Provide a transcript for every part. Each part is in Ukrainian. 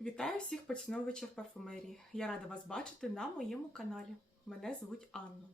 Вітаю всіх поціновувачів парфумерії. Я рада вас бачити на моєму каналі. Мене звуть Анна.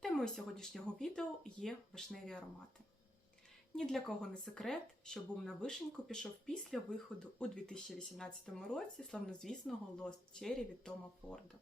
Темою сьогоднішнього відео є вишневі аромати. Ні для кого не секрет, що бум на вишеньку пішов після виходу у 2018 році славнозвісного Lost Cherry від Тома Форда.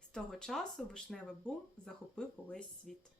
З того часу вишневий бум захопив увесь світ.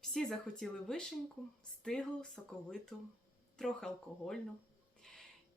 Всі захотіли вишеньку, стиглу, соковиту, трохи алкогольну.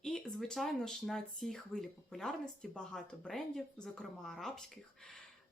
І, звичайно ж, на цій хвилі популярності багато брендів, зокрема арабських,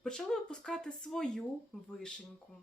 почали випускати свою вишеньку.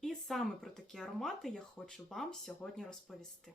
І саме про такі аромати я хочу вам сьогодні розповісти.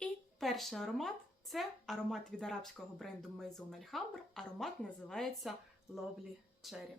І перший аромат це аромат від арабського бренду Maison Alhambra. Аромат називається Lovely Cherry.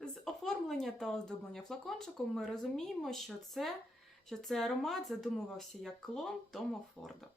З оформлення та оздоблення флакончику ми розуміємо, що це що цей аромат задумувався як клон Тома Форда.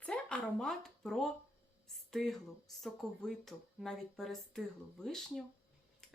Це аромат про стиглу, соковиту, навіть перестиглу вишню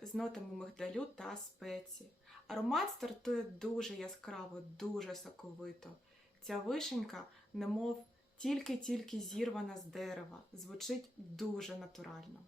з нотами мигдалю та спеції. Аромат стартує дуже яскраво, дуже соковито. Ця вишенька, немов тільки-тільки зірвана з дерева, звучить дуже натурально.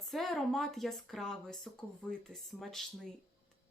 Це аромат яскравий, соковитий, смачний.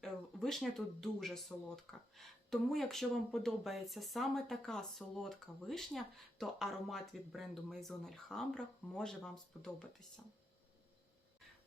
Е, Вишня тут дуже солодка. Тому, якщо вам подобається саме така солодка вишня, то аромат від бренду Maison Alhambra може вам сподобатися.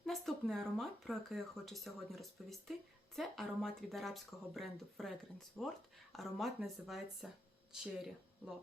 Наступний аромат, про який я хочу сьогодні розповісти, це аромат від арабського бренду Fragrance World. Аромат називається Cherry Love.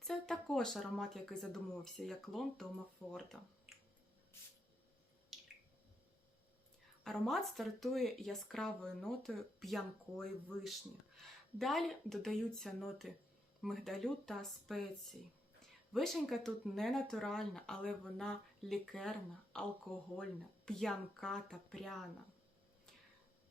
Це також аромат, який задумувався як клон Тома Форда. Аромат стартує яскравою нотою п'янкої вишні. Далі додаються ноти мигдалю та спецій. Вишенька тут не натуральна, але вона лікерна, алкогольна, п'янка та пряна.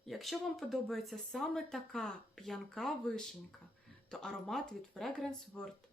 Якщо вам подобається саме така п'янка вишенька, то аромат від Fragrance World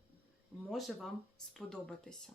може вам сподобатися.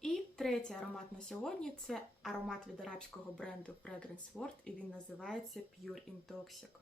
І третій аромат на сьогодні це аромат від арабського бренду Fragrance World, і він називається Pure Intoxic.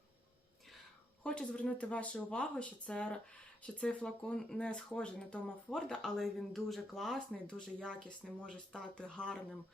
Хочу звернути вашу увагу, що, це, що цей флакон не схожий на Тома Форда, але він дуже класний, дуже якісний, може стати гарним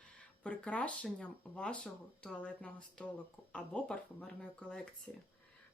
прикрашенням вашого туалетного столику або парфумерної колекції.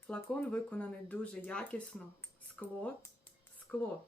Флакон виконаний дуже якісно, скло, скло.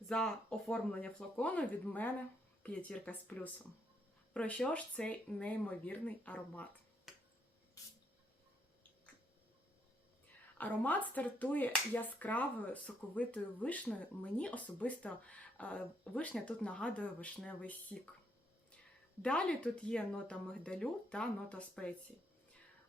За оформлення флакону від мене п'ятірка з плюсом. Про що ж цей неймовірний аромат? Аромат стартує яскравою соковитою вишнею. Мені особисто е, вишня тут нагадує вишневий сік. Далі тут є нота мигдалю та нота спецій.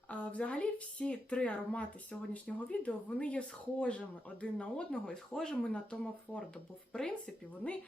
Взагалі, всі три аромати сьогоднішнього відео вони є схожими один на одного і схожими на Тома Форда, бо в принципі вони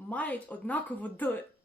мають однакову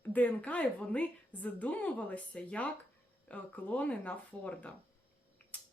ДНК, і вони задумувалися як е, клони на Форда.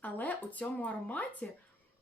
Але у цьому ароматі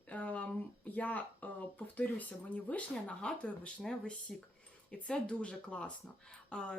ем, я е, повторюся, мені вишня нагадує вишневий сік. І це дуже класно.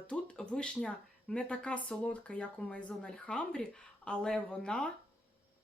Тут вишня не така солодка, як у Maison Alhambra, але вона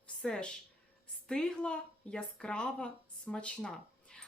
все ж стигла, яскрава, смачна.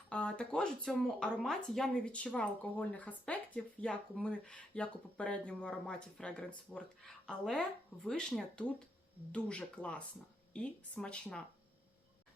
Також у цьому ароматі я не відчуваю алкогольних аспектів, як у, ми, як у попередньому ароматі Fragrance World, але вишня тут дуже класна і смачна.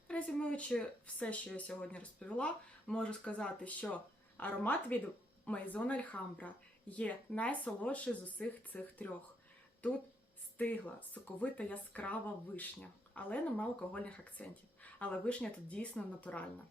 Резюмуючи все, що я сьогодні розповіла, можу сказати, що аромат від Maison Alhambra є найсолодший з усіх цих трьох. Тут стигла, соковита яскрава вишня, але нема алкогольних акцентів. Але вишня тут дійсно натуральна.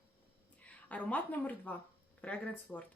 Аромат номер 2 Fragrance World.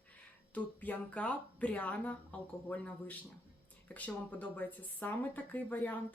Тут п'янка, пряна, алкогольна вишня. Якщо вам подобається саме такий варіант,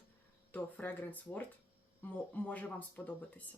то Fragrance World може вам сподобатися.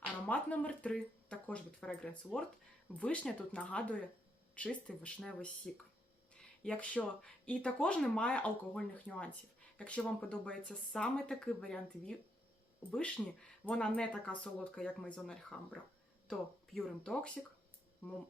Аромат номер 3 також від Fragrance World. Вишня тут нагадує чистий вишневий сік. Якщо І також немає алкогольних нюансів. Якщо вам подобається саме такий варіант вишні, вона не така солодка, як Maison Alhambra, то Pure Toxic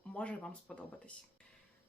може вам сподобатись.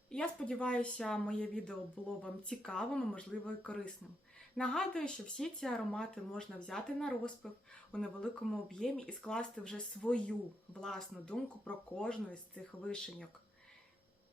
Я сподіваюся, моє відео було вам цікавим, а можливо і корисним. Нагадую, що всі ці аромати можна взяти на розпив у невеликому об'ємі і скласти вже свою власну думку про кожну із цих вишеньок.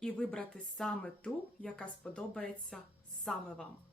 І вибрати саме ту, яка сподобається саме вам.